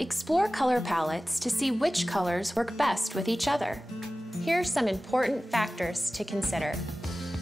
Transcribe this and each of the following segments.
Explore color palettes to see which colors work best with each other. Here are some important factors to consider.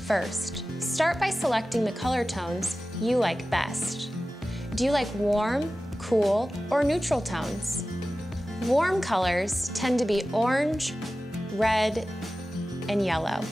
First, start by selecting the color tones you like best. Do you like warm, cool, or neutral tones? Warm colors tend to be orange, red, and yellow.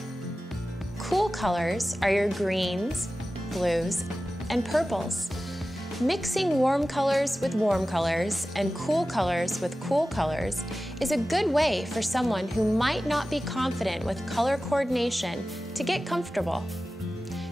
Cool colors are your greens, blues, and purples. Mixing warm colors with warm colors and cool colors with cool colors is a good way for someone who might not be confident with color coordination to get comfortable.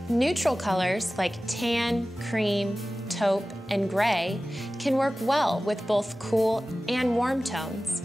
Neutral colors like tan, cream, taupe, and gray can work well with both cool and warm tones.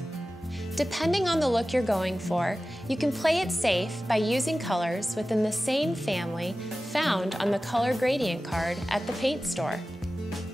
Depending on the look you're going for, you can play it safe by using colors within the same family found on the color gradient card at the paint store.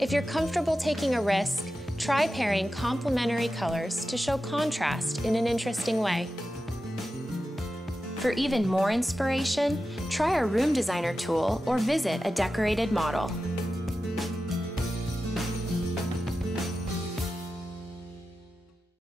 If you're comfortable taking a risk, try pairing complementary colors to show contrast in an interesting way. For even more inspiration, try our room designer tool or visit a decorated model.